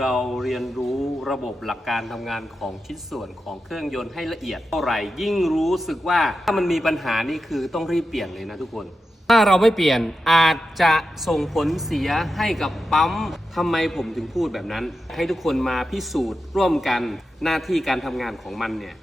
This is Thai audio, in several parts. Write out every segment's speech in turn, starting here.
เราเรียนรู้ระบบหลักการทำงานของชิ้นส่วนของเครื่องยนต์ให้ละเอียดเท่าไหร่ ยิ่งรู้สึกว่าถ้ามันมีปัญหานี่คือต้องรีบเปลี่ยนเลยนะทุกคน ถ้าเราไม่เปลี่ยนอาจจะส่งผลเสียให้กับปั๊มทำไมผมถึงพูดแบบนั้น ให้ทุกคนมาพิสูจน์ร่วมกันหน้าที่การทำงานของมันเนี่ย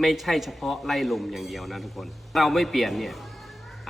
ไม่ใช่เฉพาะไล่ลมอย่างเดียวนะทุกคน เราไม่เปลี่ยนเนี่ย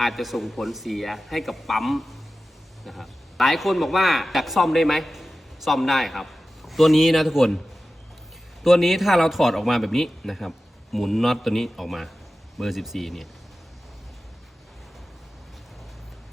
อาจจะส่งผลเสียให้กับปั๊มนะครับหลายคนบอกว่าอยากซ่อมได้ไหมซ่อมได้ครับ ตัวนี้นะทุกคน ตัวนี้ถ้าเราถอดออกมาแบบนี้นะครับ หมุนน็อตตัวนี้ออกมาเบอร์14เนี่ย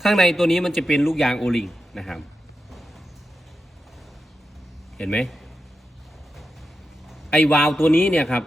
ข้างในตัวนี้มันจะเป็นลูกยางโอลิงนะครับ เห็นไหมไอวาล์วตัวนี้เนี่ยครับ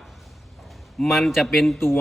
มันจะเป็นตัว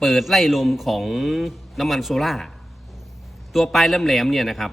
เปิดไล่ลมของน้ำมันโซล่าตัวปลายแหลมๆเนี่ยนะครับ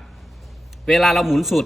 เวลาเราหมุนสุด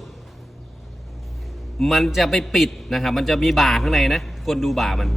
มันจะไปปิดนะครับ มันจะมีบ่าข้างในนะ คนดูบ่ามัน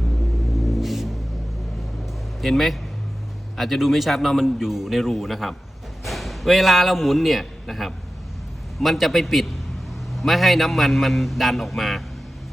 เห็นไหม อาจจะดูไม่ชัดเนาะ มันอยู่ในรูนะครับ เวลาเราหมุนเนี่ยนะครับ มันจะไปปิด ไม่ให้น้ำมันมันดันออกมา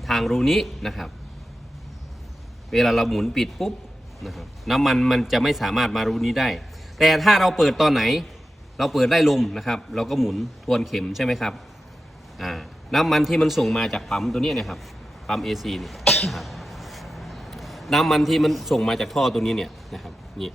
ทางรูนี้นะครับ เวลาเราหมุนปิดปุ๊บนะครับ น้ำมันมันจะไม่สามารถมารูนี้ได้ แต่ถ้าเราเปิดตอนไหน เราเปิดได้ลมนะครับ เราก็หมุนทวนเข็มใช่ไหมครับ น้ำมันที่มันส่งมาจากปั๊มตัวนี้นะครับ ปั๊ม AC นี่นะครับน้ำมันที่มันส่งมาจากท่อตัวนี้เนี่ยนะครับ นี่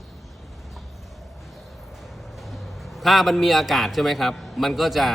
ถ้ามันมีอากาศใช่ไหมครับ มันก็จะ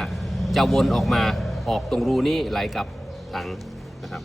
จะวนออกมาออกตรงรูนี้ไหลกลับถังนะครับ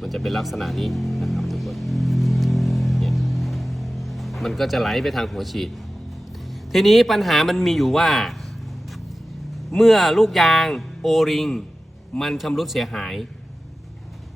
มันจะเป็นลักษณะนี้นะครับทุกคนเนี่ยมันก็จะไหลไปทางหัวฉีด ทีนี้ปัญหามันมีอยู่ว่า เมื่อลูกยางโอริง มันชำรุดเสียหาย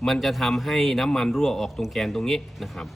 มันจะทำให้น้ำมันรั่วออกตรงแกนตรงนี้นะครับ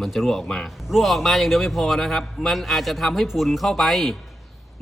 มันจะรั่วออกมา รั่วออกมาอย่างเดียวไม่พอนะครับ มันอาจจะทำให้ฝุ่นเข้าไป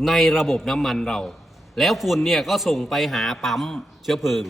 ในระบบน้ำมันเรา แล้วฝุ่นเนี่ยก็ส่งไปหาปั๊มเชื้อเพลิง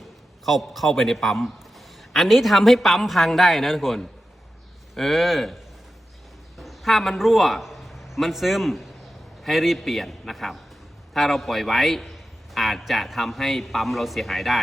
เข้าเข้าไปในปั๊ม อันนี้ทำให้ปั๊มพังได้นะทุกคน เออ ถ้ามันรั่ว มันซึมให้รีบเปลี่ยนนะครับ ถ้าเราปล่อยไว้ อาจจะทำให้ปั๊มเราเสียหายได้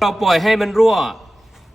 เราปล่อยให้มันรั่ว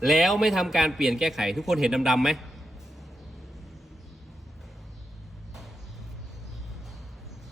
แล้วไม่ทำการเปลี่ยนแก้ไขทุกคนเห็นดำๆไหม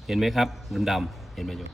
เห็นไหมครับดำๆเห็นไหมโยม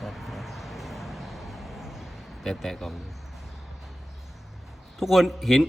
ชัดครับแต่แต่กล่อง ทุกคนเห็น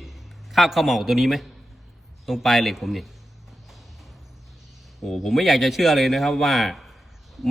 คาบข้าวเหมาตัวนี้ไหม ตรงปลายเหล็กผมนี่ โอ้ผมไม่อยากจะเชื่อเลยนะครับว่า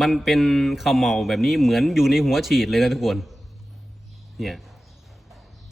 มันเป็นข้าวเมาแบบนี้เหมือนอยู่ในหัวฉีดเลยนะทุกคน เนี่ย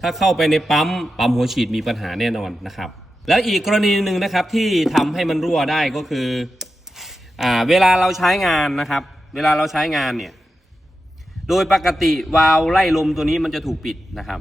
ถ้าเข้าไปในปั๊มปั๊มหัวฉีดมีปัญหาแน่นอนนะครับ แล้วอีกกรณีหนึ่งนะครับที่ทำให้มันรั่วได้ก็คืออ่าเวลาเราใช้งานนะครับ เวลาเราใช้งานเนี่ย โดยปกติวาล์วไล่ลมตัวนี้มันจะถูกปิดนะครับ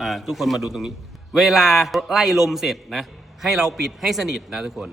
อ่าทุกคนมาดูตรงนี้ เวลาไล่ลมเสร็จนะ ให้เราปิดให้สนิทนะทุกคน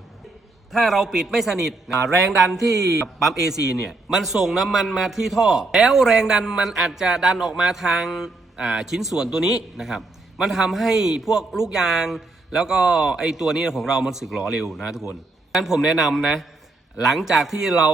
ถ้าเราปิดไม่สนิทแรงดันที่ปั๊ม AC เนี่ยมันส่งน้ำมันมาที่ท่อ แล้วแรงดันมันอาจจะดันออกมาทางชิ้นส่วนตัวนี้นะครับ มันทำให้พวกลูกยาง แล้วก็ไอตัวนี้ของเรามันสึกหรอเร็วนะทุกคนดังนั้นผมแนะนำนะ หลังจากที่เรา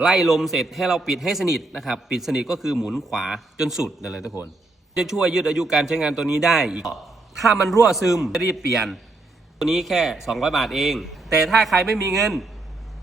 ไล่ลมเสร็จให้เราปิดให้สนิทนะครับ ปิดสนิทก็คือหมุนขวาจนสุดนั่นแหละทุกคน จะช่วยยืดอายุการใช้งานตัวนี้ได้อีก ถ้ามันรั่วซึมรีบเปลี่ยน ตัวนี้แค่ 200 บาทเอง แต่ถ้าใครไม่มีเงิน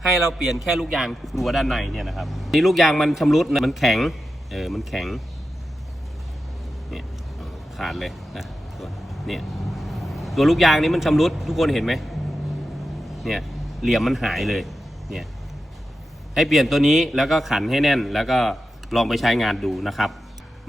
ให้เราเปลี่ยนแค่ลูกยางตัวด้านในเนี่ยนะครับนี่ลูกยางมันชำรุดนะมันแข็ง เออ มันแข็ง เนี่ยขาดเลยนะตัวเนี่ย ตัวลูกยางนี้มันชำรุดทุกคนเห็นไหม เนี่ย เหลี่ยมมันหายเลย เนี่ย ให้เปลี่ยนตัวนี้แล้วก็ขันให้แน่น แล้วก็ลองไปใช้งานดูนะครับ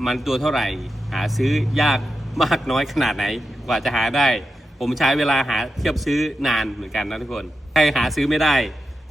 มันตัวเท่าไหร่ หาซื้อยากมากน้อยขนาดไหน กว่าจะหาได้ ผมใช้เวลาหาเทียบซื้อนานเหมือนกันนะทุกคน ใครหาซื้อไม่ได้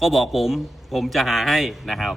ก็บอกผม ผมจะหาให้นะครับ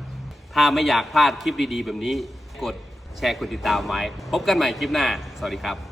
ถ้าไม่อยากพลาดคลิปดีๆ แบบนี้ กดแชร์กดติดตามไว้ พบกันใหม่คลิปหน้า สวัสดีครับ